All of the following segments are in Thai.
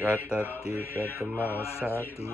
กัตติกัตมาสาติ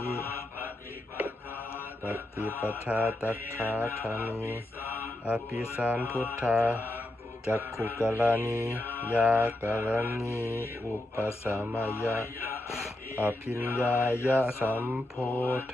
ปฏิปทาตัคขาธามิอภิสานพุทธาจักขุกลานิยากลานิอุปสมมายะอภิญญายะสัมโพ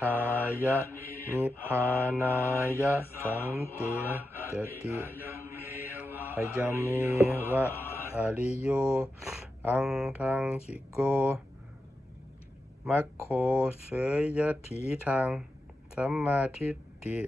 ธายะนิพพานายะสันติจติอายามีวะอริโย อังทังคิโก มัคโคเสยยถีทาง สัมมาทิฏฐิ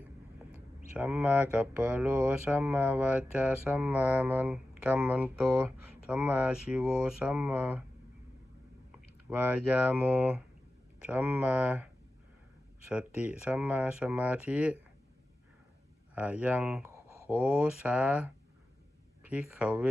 สัมมากัปปะโล สัมมาวาจา สัมมามันกัมมันโต สัมมาชิโว สัมมาวายาโม สัมมาสติ สัมมาสมาธิอายังโคสาภิกขเว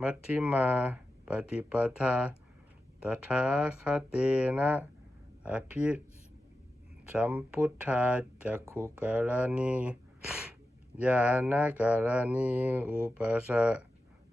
มัชฌิมาปฏิปทา ตถาคเตนะอภิสัมพุทธาจักขุกรณีญาณกรณีอุปส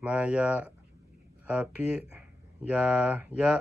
มายะอภิยายะ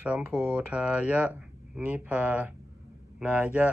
สัมโพธายะนิพานายะ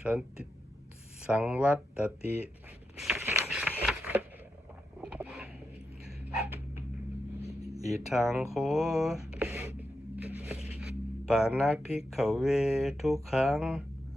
สันติสังวัตติอิทังโค ปานาภิกเวทุกขัง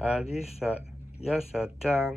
อริสยสัจจัง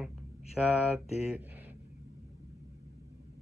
ชาติ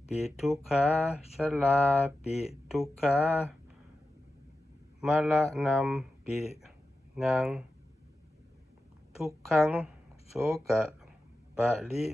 ปิทุกขาชลาปิทุกขามละนำปินังทุกขังโสกะปะริ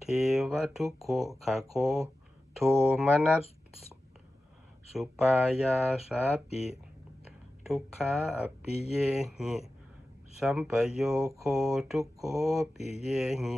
เทวทุกโขขาโค โทมนัสสุปายาสาปิ ทุกขาอปิเยหิสัมปโยโคทุกโขปิเยหิ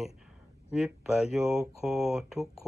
วิปโยโคทุกโข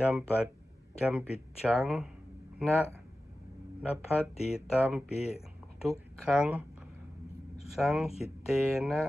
ยัมปัจจัมปิดชังนะนภัตติตามปิทุกขังสังขิเตนะ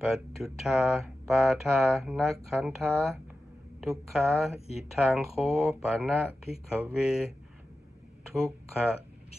ปัจจุทาปาทานักขันธาทุกขาอิทางโคปานะพิกขเว ทุกขะ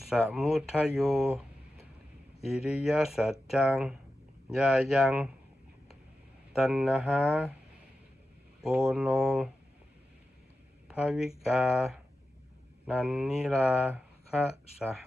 สมุทโย อิริยสัจจัง ยายัง ตัณหาโอโนภาวิกา นันนิราคะสห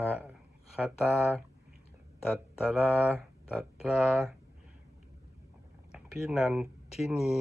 คตา ตัตตราตัตราพินันทินี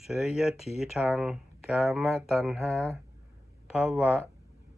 เสยยถีทาง กามตัณหาภวะ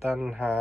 ตัณหา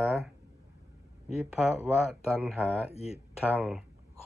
วิภวะตัณหาอิทังโข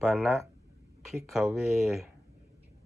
ปณะพิกเว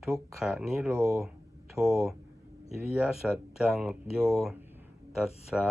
ทุกขนิโรโท อิริยสัจจังโย ตัสสา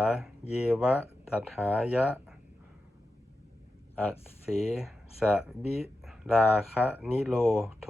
เยวะตัทหายะ อัเสสะบิราคะนิโรโท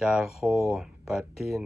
จาโคปติน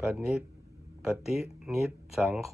ปนิปฏินิสังโค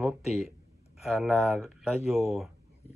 มุติ อนาลโย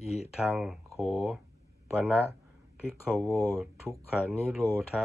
อิทังโขปณะพิกขโว ทุกขานิโรธะ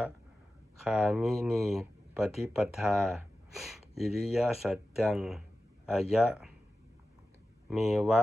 คามินีปฏิปทา อิริยสัจจังอายะ เมวะ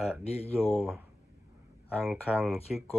อริโย อังคังคิโก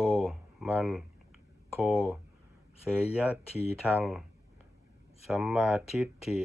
มันโค เสยยะถีทัง สัมมาทิฏฐิ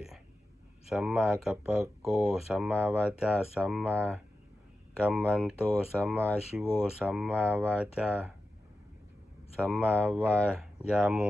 สัมมากัปปโก สัมมาวาจา สัมมากัมมันโต สัมมาชิโว สัมมาวาจา สัมมาวายาโม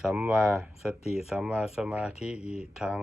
สัมมาสติ สัมมาสมาธิอิทัง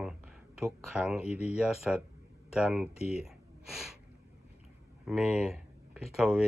ทุกขัง อิริยสัจจันติ เมพิกเว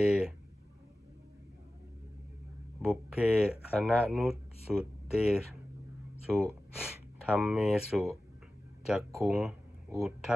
บุพเพอนะนุสุเตสุธรรมเมสุ จักขุง อุทธ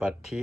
ปัฏฐิ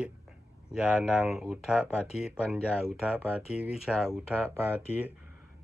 ญาณัง อุทธปัฏฐิปัญญา อุทธปัฏฐิวิชา อุทธปัฏฐิ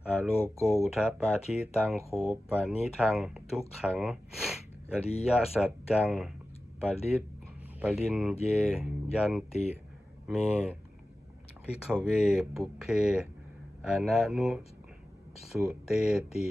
อโลโก อุทธปัฏฐิตังโขปานิทัง ทุกขัง อริยสัจจัง ปริปรินเย ยันติ เม พิกขเวบุเพอนะนุสุเตติ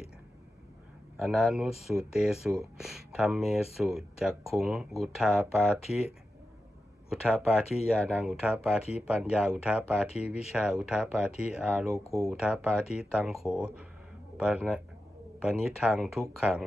อนานุสุเตสุธรรมเมสุจักขุง อุทาปาธิ อุทาปาธิญาณัง อุทาปาธิปัญญา อุทาปาธิวิชา อุทาปาธิอาโลโก อุทาปาธิตังโขปนะปนิทังทุกขัง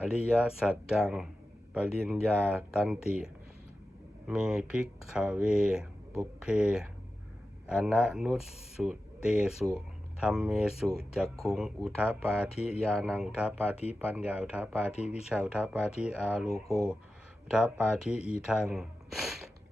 อริยสัจจัง ปริญญาตันติ เมพิกขเว บุเพอนะนุสสุเตสุ ธรรมเมสุจักขุงอุทาปาธิญาณังอุทาปาธิปัญญาอุทาปาธิวิชาอุทาปาธิอาโลโกอุทาปาธิอีทัง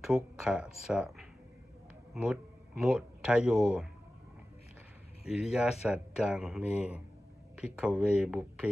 ทุกขะสะมุตมุทโย อิริยาสัจจังเมพิกเวบุเพ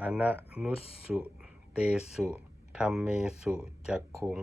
อนะนุสุเตสุธรรมเมสุจักขุง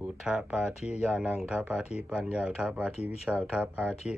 อุทาปาธิญาณังอุทาปาธิปัญญาอุทาปาธิวิชาอุทาปาธิ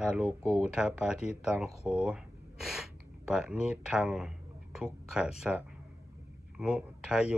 อาโลกอุทาปาธิตังโขปะนิทัง ทุกขะสะ มุทโย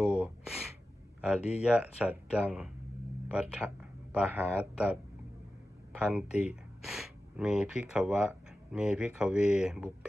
อริยสัจจังปะทะปหาตัดพันติ เมพิขวะ เมพิขเว บุพเพ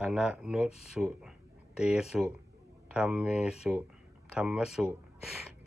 อนะนุสุเตสุธรรมเมสุธรรมสุ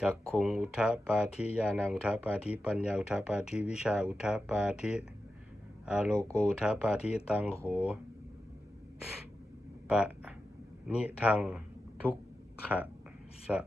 จักขุงอุทาปาทิยานังอุทาปาทิปัญญาอุทาปาทิวิชาอุทาปาทิ อาโลโกทปาทิตังโห ปะนิทังทุกขะสะ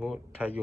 มุทโย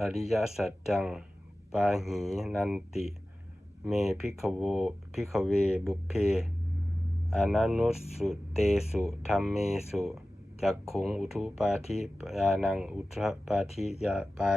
อริยสัจจัง ปาหีนันติ เมพิกโวพิกเวบุพเพอนานุสสุเตสุธรรมเมสุ จักขุงอุทุปาทิยานังอุทปาทิยาปา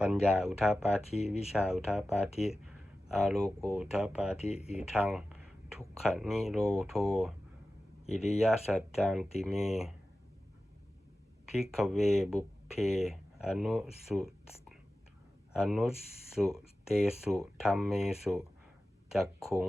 ปัญญาอุทาปาทิวิชาอุทาปาทิอาโลโกอุทาปาทิอีทัง ทุกขนิโรโท อิริยสัจจังติเมพิกเวบุเพ อนุสุอนุสุเตสุธรรมเมสุจักขุง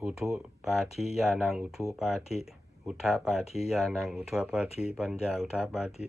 อุทุปาทิยานังอุทุปาทิ อุทาปาทิยานัง อุทาปาทิปัญญา อุทาปาทิ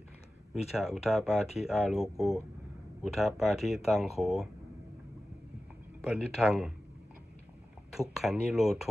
วิชาอุทาปาทิอาโลโก อุทาปาทิตังโขปณิทัง ทุกขันนิโรโท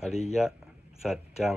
อริยสัจจัง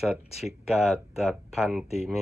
สัจฉิกาตัดพันติเม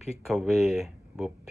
พิกเว บุเพ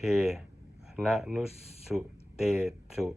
นะนุสุเตสุ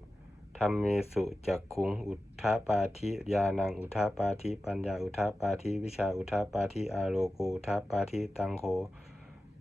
ธรรมเมสุจักขุงอุทาปาทิยานังอุทาปาทิปัญญาอุทาปาทิวิชาอุทาปาทิอาโลโกอุทาปาทิตังโค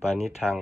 ปานิทัง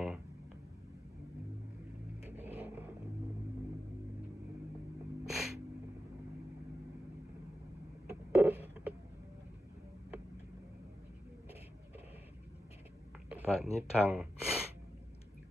ปณิทัง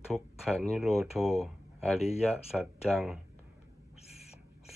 ทุกขนิโรโท อริยสัจจัง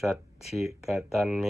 สัจฉิกตันเม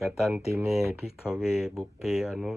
กตันติเมพิกเวบุพเพอนุ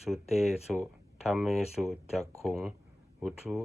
สุเตสุธรรมเมสุจักขุง อุทุ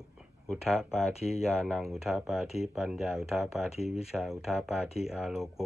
อุทาปาทิยานัง อุทาปาทิปัญญา อุทาปาทิวิชา อุทาปาทิอาโลโก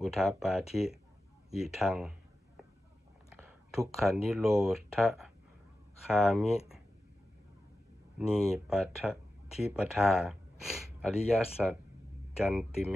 อุทาปาทิอิทัง ทุกขันนิโรธ คามินีปัททิปทา อริยสัจจันติเม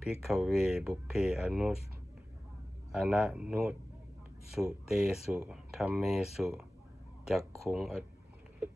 พิกเวบุเพอนุสอนะนุสุเตสุธรรมเมสุจักขุงอ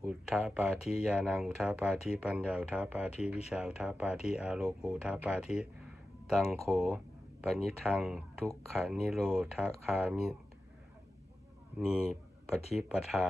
อุทาปาทิยานังอุทาปาทิปัญญาอุทาปาทิวิชาอุทาปาทิอาโลโกอุทาปาทิตังโขปณิทัง ทุกขานิโรธคามินี ปฏิปทา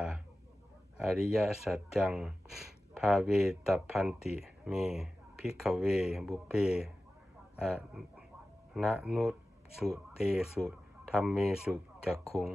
อริยสัจจัง ภาเวตัพันติเมพิกเวบุเพอะนะนุสุเตสุธรรมเมสุจักขุง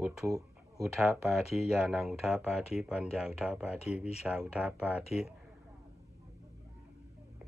อุทุอุทาปาทิยานังอุทาปาทิปัญญาอุทาปาทิวิชาอุทาปาทิ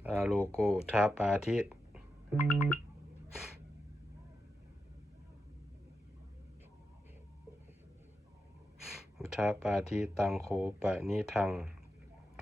อาโลโกอุทาปาทิ อุทาปาทิตังโขปะนิทัง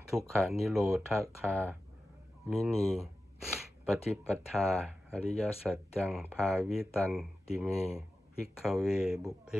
ทุกขานิโรธคา มินี ปฏิปทา อริยสัจจัง ภาวิตันติเมพิกเวบุเอ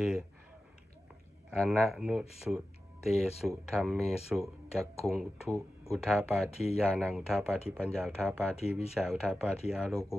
อนะนุสุเตสุธรรมเมสุจักขุงอุทุอุทาปาทิยานังอุทาปาทิปัญญาอุทาปาทิวิชาอุทาปาทิอาโลโก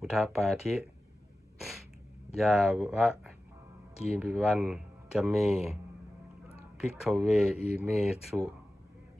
อุทาปาทิยาวะกีวันจะเม พิกขเวอิเมสุ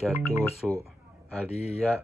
จตุสุอริยะ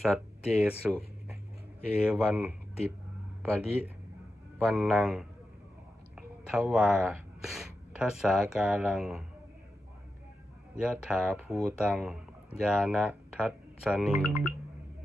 สัจเจสุ เอวันติปริวันนังทวาทัสาการังยะถาภูตัง ยานะทัสสนิง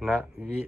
นะวิ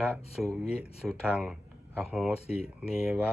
นะสุวิสุทัง อโหสิ เนวะ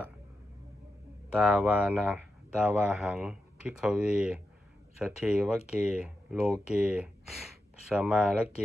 ตาวานา ตาวาหัง พิกเวสเทวเก โลเก สมาละเก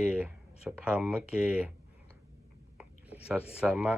สพัมมะเก สัตสมะ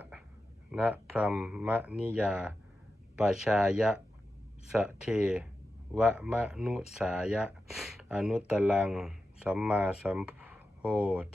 นะพรหมนิยาปชายะสะเทวะมะนุสายะ อนุตตลัง สัมมาสัมโพ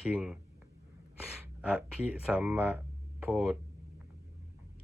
ธิง อภิสัมมาโพธ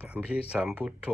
อภิสัมพุทโธ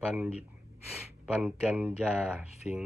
ปัญ ปัญจัญญาสิง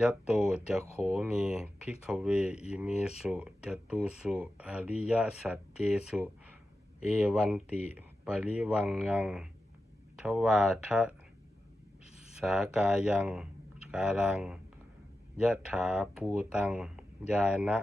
ยะโตจะโขเมพิกเวอิเมสุจตุสุอริยสัจเจสุเอวันติปริวังงังทวาทะสากายังการังยะถาภูตัง ยานะ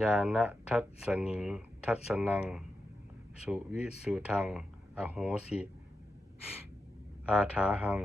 ยานะทัสสนิง ทัสสนัง สุวิสุทัง อโหสิ อาถาหัง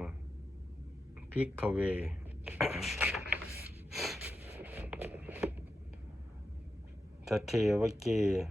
พิกเว สเทวเก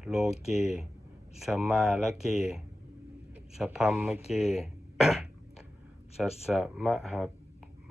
โลเก สมาละเก สพัมมเก สัสสะมะห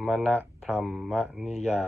มณะพรหมนิยา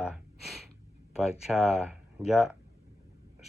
ปชายะ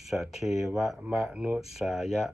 สเทวมนุสายะ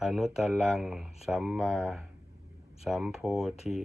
อนุตตลัง สัมมา สัมโพธิ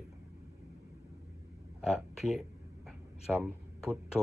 อภิสัมพุทโธ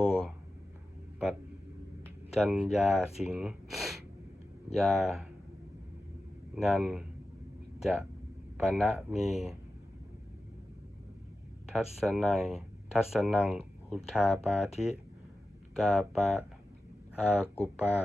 ปัจจัญญาสิงยา นันจะปณะเม ทัศนัย ทัศนัง อุทาปาธิกาปะอากุปา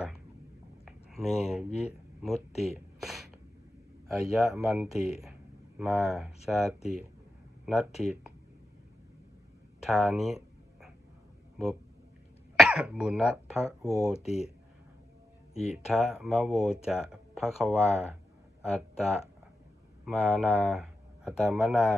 เมวิมุตติอายะมันติ มาชาติ นัตถิานิบุบุณพะโวติอิทะมะโวจะภะควา อัตตะมานา อัตมนา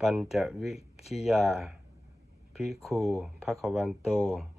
ปัญจวิคิยา ภิกขุภะควันโต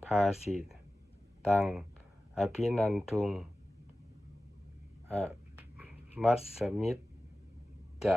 ภาสิตัง อภินันทุงอมัสสมิตจะ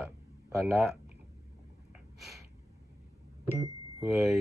ปณะ เวย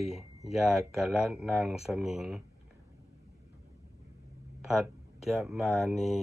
ยากะละนังสมิง พัจจมานี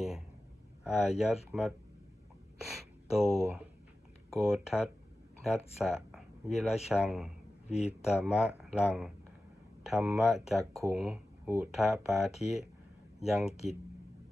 อายัตมัตโต โกทัตนัสสะวิรชัง วีตมะลัง ธรรมะจักขุง อุทาปาธิ ยังกิจ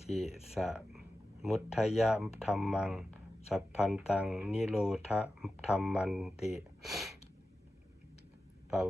จิสะมุทยะธรรมัง สัพพันตัง นิโรธธรรมันติ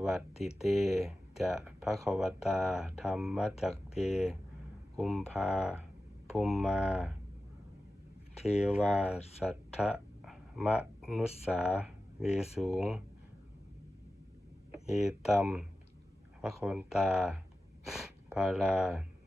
วัตติเต จะภะควตาธรรมจักเตกุมภาภูมมา เทวาสัทธมนุสสาเวสูง เอตัมภะคะวันตาภาลา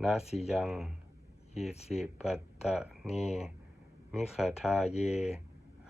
นาสิยังอิสิปัตตะเนมิขทาเย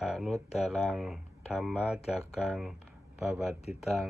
อนุตตรัง ธรรมจักกังปวัตติตัง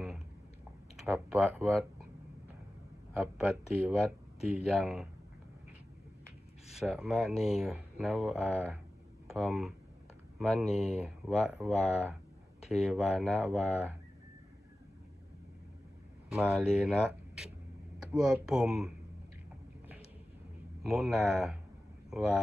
อัปปะวัตอัปปติวัตติยัง สมะนีนวอาพรมมณีวะวา เทวานาวา มาเลนะวะพรมมุนาวา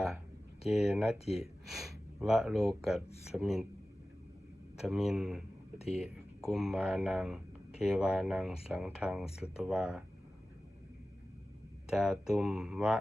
เจนะจิวะโลกัสสมินสมินติกุมมานัง เทวานังสังทังสุตวา จาตุมวะ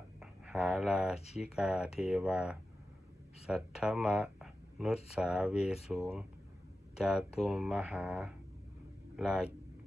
หาราชิกาเทวา สัทธมะนุสสาเวสูง จาตุมหาลา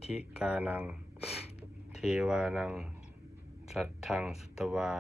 ธิกานัง เทวานัง สัทธังสุตวา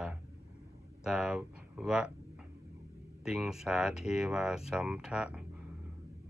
ตาวะติงสาเทวาสัมทะ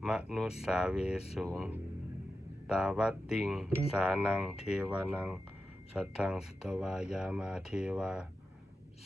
มนุสสาเวสูง ตาวะติง สานัง เทวานัง สัทธังสตวายามาเทวา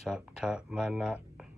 สัทธมณะ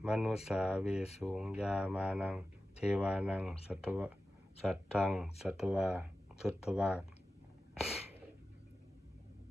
มนุสาเวสูงยามานัง เทวานัง สัตวสัทธังสัตวาสุตวา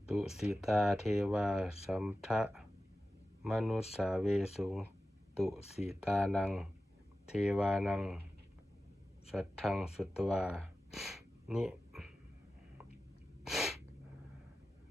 ตุสิตาเทวา สัมทะมนุสสาเวสูง ตุสิตานัง เทวานัง สัทธังสุตวานิ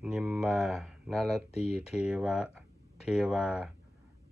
นิมมานารตีเทวะ เทวา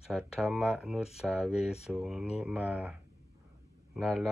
สัทธมนุสสาเวสูงนิมานาล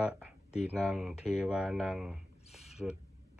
ตินัง เทวานัง สุต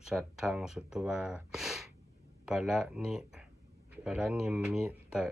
สัตทังสุตวาปะละนิปะละนิมมิตะ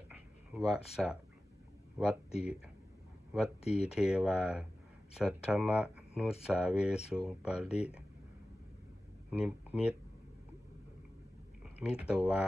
วะสะวัตติวัตติเทวา สัทธมนุสสาเวสูงปรินิมิต มิตวา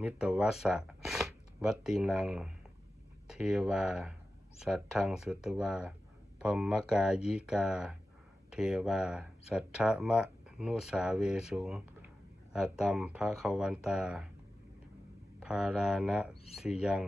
มิตวัสะวัตินัง เทวา สัทธังสุตวาพมกายิกา เทวา สัทธมะนุสาเวสูงอตัมภะควันตา ภาราณสิยัง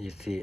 อิสิ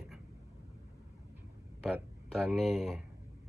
ปัตตาเน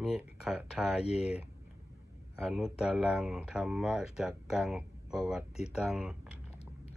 มิขทาเย อนุตตรัง ธรรมจักกัง ปวัตติตัง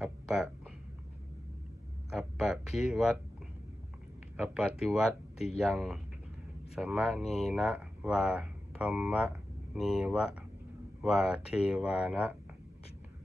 อัปปะ อัปปะพิวัตอัปปติวัตติยัง สมะนีนะวาพมะนีวะวาเทวานะ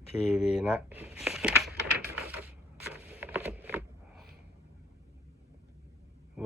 เทเวนะ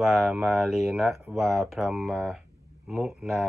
วามาเลนะวาพรหมามุนา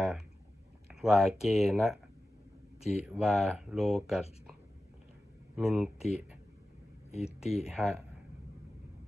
วาเกนะจิวาโลกัสมินติ อิติหะ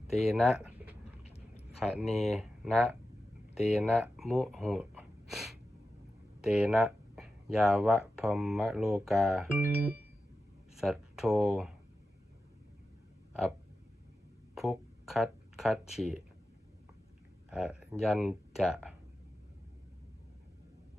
เตนะขะเนนะเตนะมุหุเตนะยาวะพมมะโลกา สัทโธอัปพุกคัตคัตฉิอยันจะ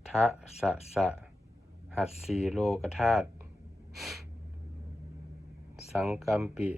ทะสะสะ หัสสีโลกธาตุสังกัมปิ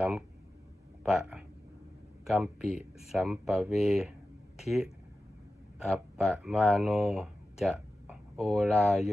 สัมปะกัมปิสัมปะเวทิอัปปะมาโนจะโอลาโย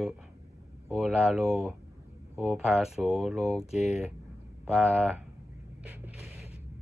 โอลาโล โอภาโสโลเก ปา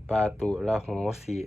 ปาตุละโหสิ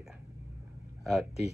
อติ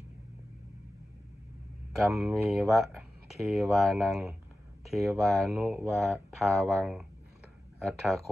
กัมมีวะเทวานัง เทวานุวาภาวัง อัฏฐโข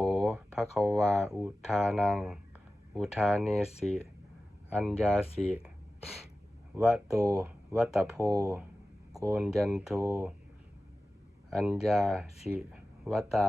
ภะควาอุทานัง อุทาเนสิ อัญญาสิ วะโต วัตตโพ โกนยันโท อัญญาสิวตา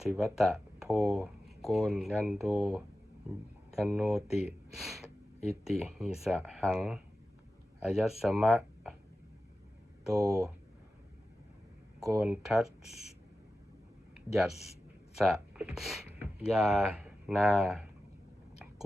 สิวตะโพ โกนยันโตยันโนติ อิติหิสะหังอายัสมะ โต โกนทัสยัสสะยานา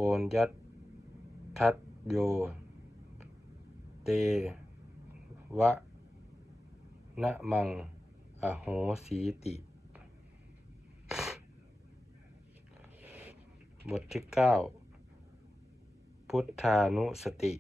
โกนยัตทัตโย เตวะนะมัง อโหสีติ บทที่เก้าพุทธานุสติ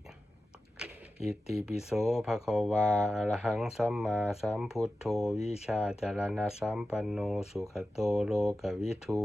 อิติปิโสภะควาอรหังสัมมาสัมพุทโธวิชาจารณะสัมปันโนสุขโตโลกวิทู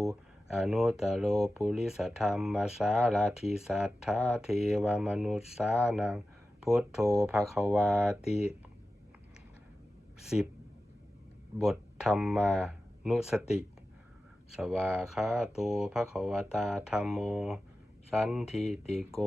อนุตโรปุริสธรรมสารทิสัทธาเทวมนุษสานังพุทโธภะควาติสิบบทธรรมานุสติ สวาคาโตภะควตาธรรมโม สันทิติโก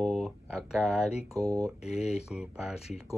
อากาลิโก เอหิปัสสิโก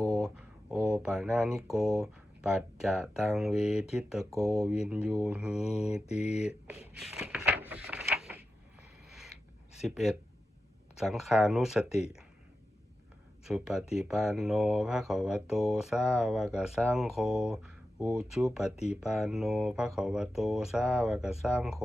โอปานานิโก ปัจจะตังเวทิตโกวินยูหีติ สิบเอ็ดสังขานุสติ สุปฏิปันโนภะคะวะโตสาวกสังโฆอุชุปฏิปันโนภะคะวะโตสาวกสังโฆ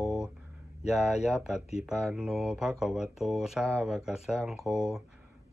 ยายาปฏิปันโนภะคะวะโตสาวกสังโฆ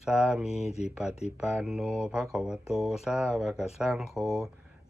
สามีจิปฏิปันโนภะคะวะโตสาวกสังโฆ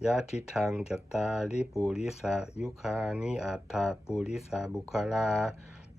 ยะทิทังจัตตาริปุริสายุคานิอัฏฐปุริสาบุคลา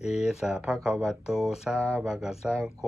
เอสะภะคะวะโตสาวกสังโฆ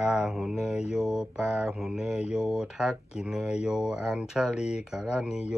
อาหุเนยโยปาหุเนยโย ทักกิเนยโย อัญชลีกรณิโย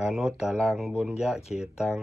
อนุตตรังบุญญะเขตัง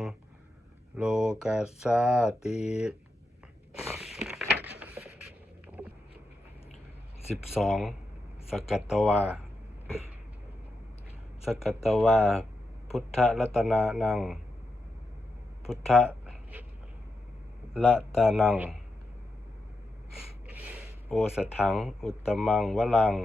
โลกัสสาติสิบสองสกัตตวา สกัตตวา พุทธรัตนานัง พุทธ รัตานัง โอสถัง อุตมังวลัง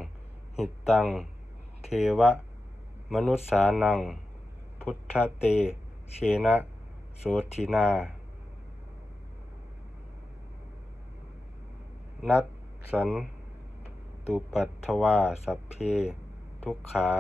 หิตตัง เทวะ มนุษสานัง พุทธเต เชนะโสทินา นัตสันตุปัตถวาสัพเพ ทุกขา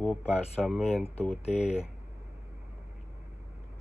วุปัสสเมนตุเต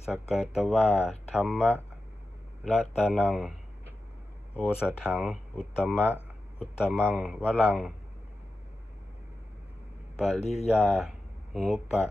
สกตวาธรรมะ ละตานัง โอสถัง อุตมะ อุตมัง วลัง ปริยา หูปะ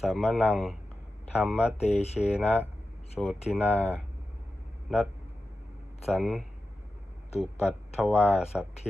สัมมนัง ธรรมเตเชนะโสทินา นัตสันตุปัตถวาสัพเพ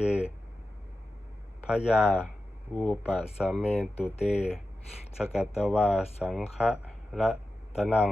พยาวูปะสเมตุเต สกัตตวาสังฆะละตะนัง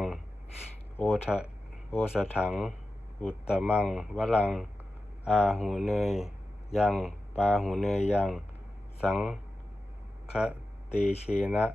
โอทะ โอสถัง อุตมัง วลัง อาหูเนย ยัง ปาหูเนยยัง สังฆเตเชนะ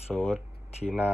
โสทินา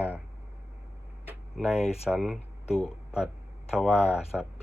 ในสันตุปัตถวา สัพเพ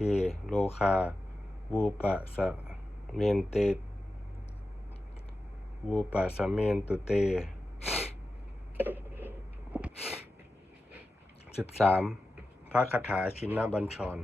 โลคาวูปะสะเมนเตวูปะสะเมนตุเตสิบสาม พระคาถาชินบัญชร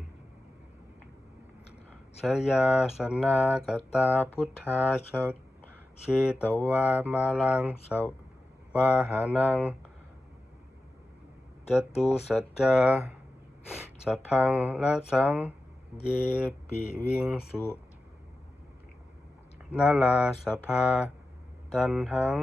ชยาสนากตาพุทธาชาเชตวามาลังสวาหานังจตุสัจจาสัพพังละสังเยปิวิงสุนาลาสภา ตันหัง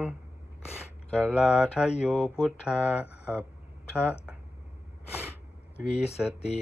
กลาทโยพุทธาอัปทะ วิสติ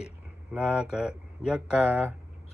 นากยกา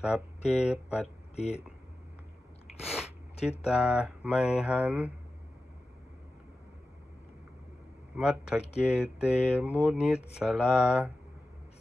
สัพเพปฏิทิตาไมหัน มัทเกเตมุนิสลา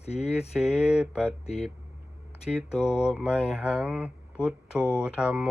สีเสปฏิทิโตไมหัง พุทโธธรรมโม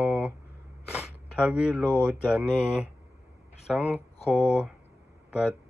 ทวิโลจเน สังโฆปฏิ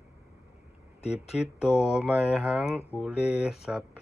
ติทิโตไมหังอุเลสัพเพ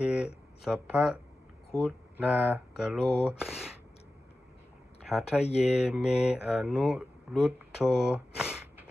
สัพพะคุณากโล หัทเยเมอนุรุตโธ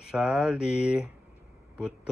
สาลีปุตโต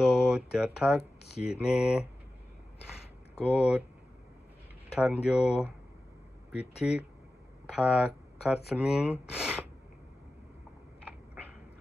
จะทักขิเน โกทันโย ปิธิภาคัสมิง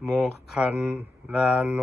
โมคันลาโน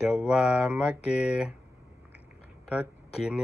เตวามะเกทักขิเน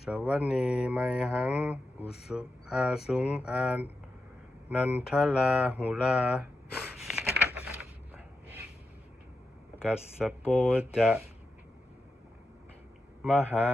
สวเนไมหังอุสุอาสุงอานันทลาหุลา กัสโปจะมหา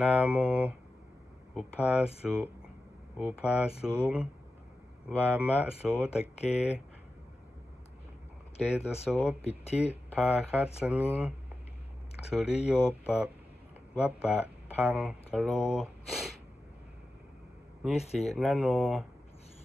นาโม อุภาสุ อุภาสุง วามะโสตะเกเตตโสปิธิาคัสมิง สุริโยปะวะปะพังกะโล นิสินโน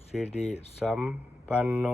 สิริสัมปันโน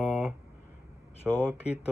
โสพิโต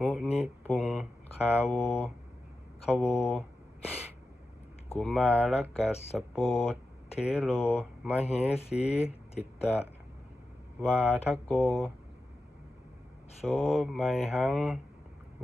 มุนิปุงคาโวคาโว กุมารกัสสโปเทโล มเหสีจิตตะ วาทโก โสไมหัง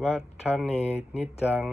วัฒเนนิจัง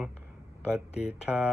ปฏิทา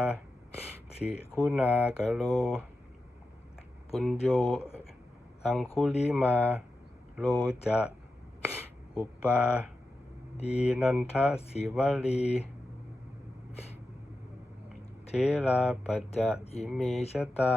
สิคุณากะโล ปุญโย อังคุลิมาโลจะ อุปาดีนันทศิวลี เทราปัจจะอิเมชตา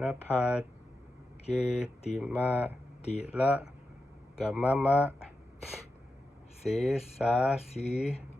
นภาเกติมาติละกัมมะมะเสสาสี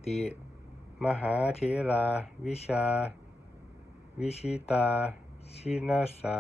ติ มหาเทรา วิชา วิชิตา ชินาสา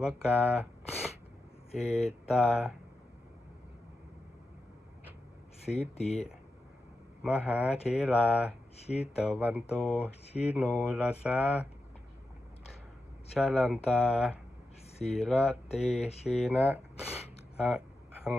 วกา เอตา สีติ มหาเทรา ชิตวันโต ชิโนลาสาชาลันตาสีระเตเชนะอะอัง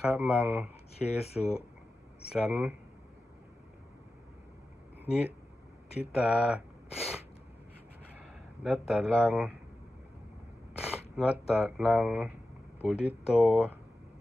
คมังเคสุสัน นิทิตานัตตลังนัตตนัง ปุริโต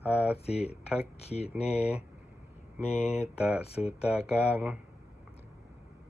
อาสิทักขิเน เมตสุตากัง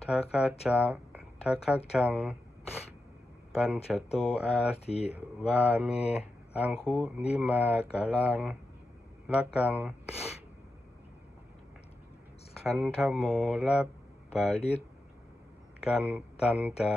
ทัคคังทัคคัจจัง ปัญชโตอาสิวาเม อังคุนิมากะลังละกัง คันธโมละ ปาริตกันตันจะ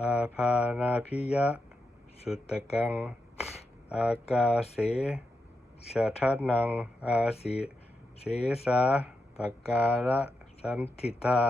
อาภานาพิยะ สุตกัง อากาเสชะทะนัง อาสิเสสาปการะสันทิตา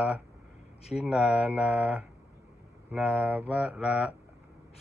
ชินานา นาวะระ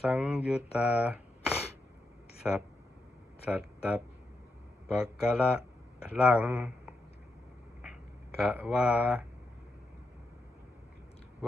สังยุตา สัพสัตตปกะระลังกะวา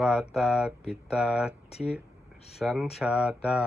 วาตาปิตาทิสัญชาดา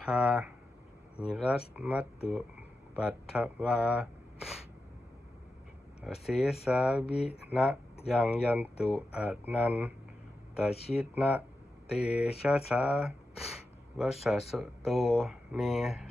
พาหิรัสมัตตุปัตถวาเสสาวินะยังยันตุอะนันตชิตนะเตชะสาวัสสะโตเม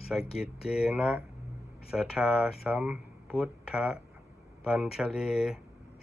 สกิจเจนะสัทธาสัมพุทธปัญชเล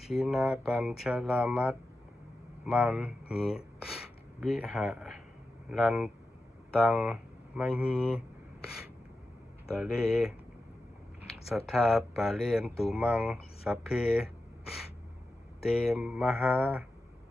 ชินาปัญชลามัต มันหิวิหารันตังมหิตะเลสัทธาปะเรนตุมังสัพเพ เตมหา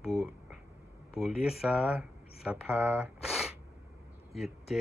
บุปุริสาสภาอิเจ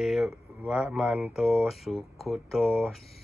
วะมันโตสุขุโต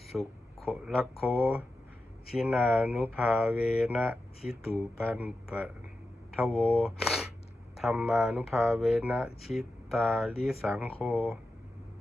สุขลักโค ชินานุภาเวนะชิตุปันปะทะโว รรมานุภาเวนะชิตาลิสังโฆ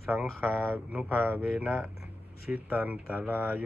สังขานุภาเวนะชิตันตราโย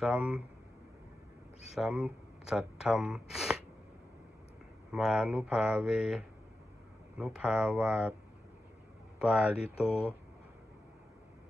สัมสัมสัทธรรม มานุภาเว นุภาวาปาลิโต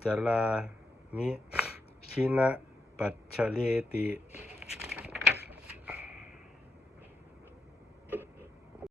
จลามิชินะปัจฉเลติ